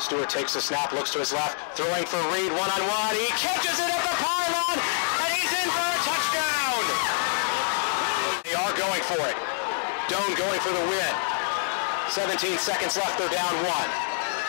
Stewart takes the snap, looks to his left, throwing for Reed one-on-one. He catches it at the pylon, and he's in for a touchdown. They are going for it. Doane going for the win. 17 seconds left, they're down one.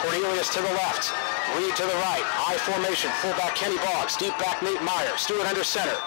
Cornelius to the left, Reed to the right. High formation, fullback Kenny Boggs, deep back Nate Meyer. Stewart under center.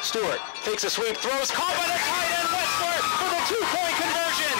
Stewart takes a sweep, throws, caught by the tight end Westler for the two-point conversion.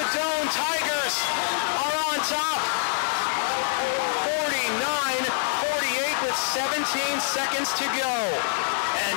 The Doane Tigers are on top. 49-48 with 17 seconds to go. And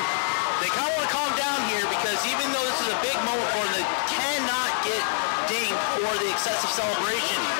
they kind of want to calm down here because even though this is a big moment for them, they cannot get dinged for the excessive celebration.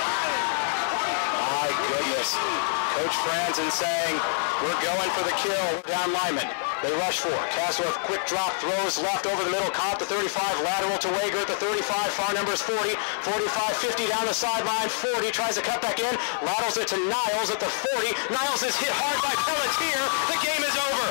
Coach Franzen saying, we're going for the kill. Down Lyman. They rush for it. Kasdorf, quick drop, throws left over the middle, caught the 35, lateral to Wager at the 35, far numbers 40, 45, 50 down the sideline, 40, tries to cut back in, laterals it to Niles at the 40. Niles is hit hard by Pelletier. The game is over.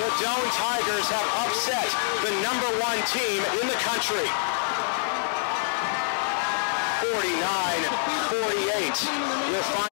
The Doane Tigers have upset the number one team in the country. 49-48 with